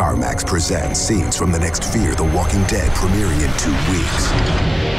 CarMax presents scenes from the next Fear the Walking Dead premiering in two weeks.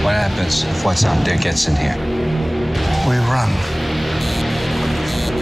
What happens if what's out there gets in here? We run.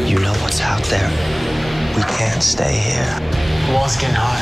You know what's out there. We can't stay here. The wall's getting hot.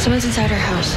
Someone's inside our house.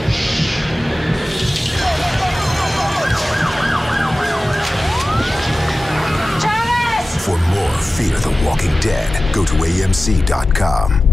Travis! For more Fear the Walking Dead, go to AMC.com.